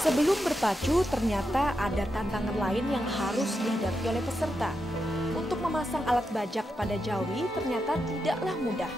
Sebelum berpacu, ternyata ada tantangan lain yang harus dihadapi oleh peserta. Untuk memasang alat bajak pada jawi ternyata tidaklah mudah.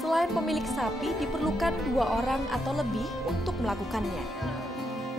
Selain pemilik sapi, diperlukan dua orang atau lebih untuk melakukannya.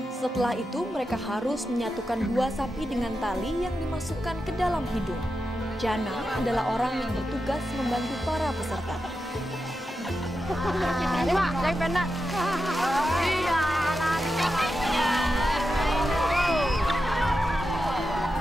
Setelah itu, mereka harus menyatukan dua sapi dengan tali yang dimasukkan ke dalam hidung. Jana adalah orang yang bertugas membantu para peserta.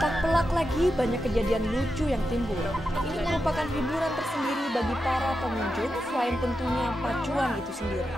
Tak pelak lagi banyak kejadian lucu yang timbul. Ini merupakan hiburan tersendiri bagi para pengunjung selain tentunya pacuan itu sendiri.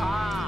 Ah.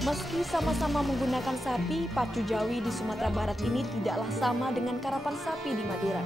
Meski sama-sama menggunakan sapi, pacu Jawi di Sumatera Barat ini tidaklah sama dengan karapan sapi di Madura.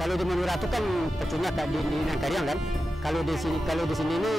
Kalau di Madura itu kan pacunya di, di Nangkariang kan. Kalau di sini kalau di sini ini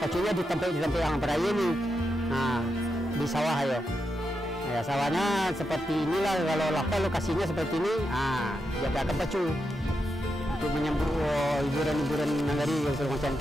pacunya di tempat di tempat yang beraya ini. Nah, di sawah ayo. Ya, sawahnya seperti inilah kalau lapar lokasinya seperti ini. Ah, akan pacu untuk menyambut oh, hiburan-hiburan nagari yang macam.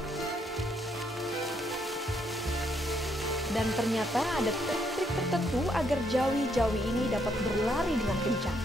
Dan ternyata ada trik-trik tertentu agar Jawi-Jawi ini dapat berlari dengan kencang.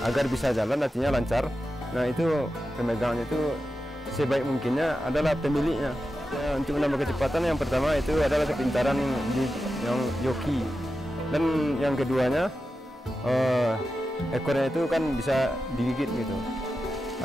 agar bisa jalan artinya lancar. Nah itu pemegangnya itu sebaik mungkinnya adalah pemiliknya. Ya, untuk menambah kecepatan yang pertama itu adalah kepintaran di yang joki dan yang keduanya eh, ekornya itu kan bisa digigit gitu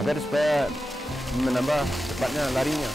agar supaya menambah cepatnya larinya.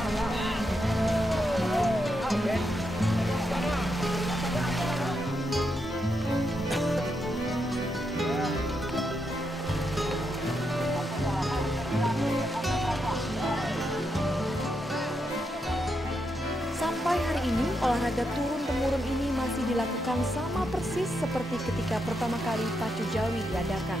Olahraga turun-temurun ini masih dilakukan sama persis seperti ketika pertama kali pacu Jawi diadakan.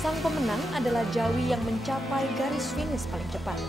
Sang pemenang adalah Jawi yang mencapai garis finish paling cepat.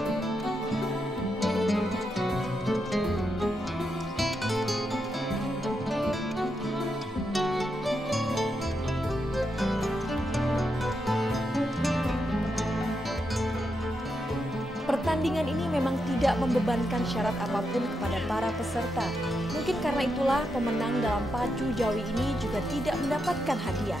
Pertandingan ini memang tidak membebankan syarat apa pun kepada para peserta. Mungkin karena itulah pemenang dalam pacu Jawi ini juga tidak mendapatkan hadiah.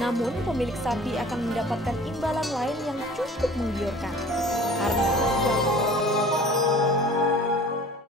Namun pemilik sapi akan mendapatkan imbalan lain yang cukup menggiurkan. Karena Jawi